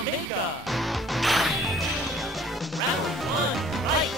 Round one, right!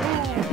Yeah.